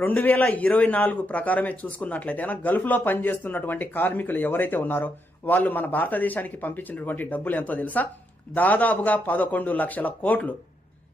రెండు వేల ఇరవై నాలుగు ప్రకారమే చూసుకున్నట్లయితే గల్ఫ్లో పనిచేస్తున్నటువంటి కార్మికులు ఎవరైతే ఉన్నారో వాళ్ళు మన భారతదేశానికి పంపించినటువంటి డబ్బులు ఎంతో తెలుసా? దాదాపుగా పదకొండు లక్షల కోట్లు.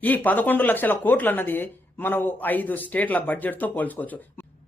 ఈ పదకొండు లక్షల కోట్లు అన్నది మనం ఐదు స్టేట్ల బడ్జెట్తో పోల్చుకోవచ్చు.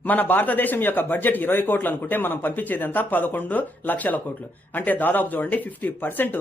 మన భారతదేశం యొక్క బడ్జెట్ ఇరవై కోట్లు అనుకుంటే మనం పంపించేది ఎంత? పదకొండు లక్షల కోట్లు. అంటే దాదాపు చూడండి ఫిఫ్టీ పర్సెంట్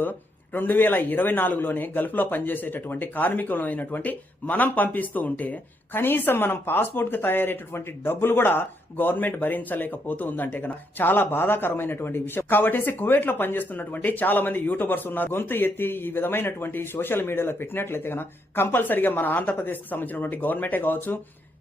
రెండు వేల ఇరవై నాలుగులోనే గల్ఫ్లో పనిచేసేటటువంటి కార్మికులైనటువంటి మనం పంపిస్తూ ఉంటే కనీసం మనం పాస్పోర్ట్కి తయారయ్యేటటువంటి డబ్బులు కూడా గవర్నమెంట్ భరించలేకపోతూ ఉందంటే కనుక చాలా బాధాకరమైనటువంటి విషయం. కాబట్టి కువైట్లో పనిచేస్తున్నటువంటి చాలా మంది యూట్యూబర్స్ ఉన్నారు. గొంతు ఎత్తి ఈ విధమైనటువంటి సోషల్ మీడియాలో పెట్టినట్లయితే కనుక కంపల్సరిగా మన ఆంధ్రప్రదేశ్కి సంబంధించినటువంటి గవర్నమెంటే కావచ్చు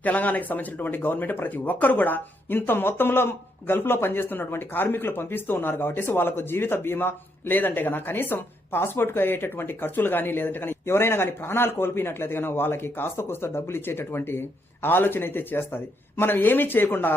తెలంగాణకి సంబంధించినటువంటి గవర్నమెంట్ ప్రతి ఒక్కరు కూడా ఇంత మొత్తంలో గల్ఫ్లో పనిచేస్తున్నటువంటి కార్మికులు పంపిస్తూ ఉన్నారు కాబట్టి సో వాళ్ళకు జీవిత బీమా లేదంటే గన కనీసం పాస్పోర్ట్కు అయ్యేటటువంటి ఖర్చులు కానీ లేదంటే కానీ ఎవరైనా కానీ ప్రాణాలు కోల్పోయినట్లయితే కానీ వాళ్ళకి కాస్త కోస్త డబ్బులు ఇచ్చేటటువంటి ఆలోచన అయితే చేస్తుంది. మనం ఏమీ చేయకుండా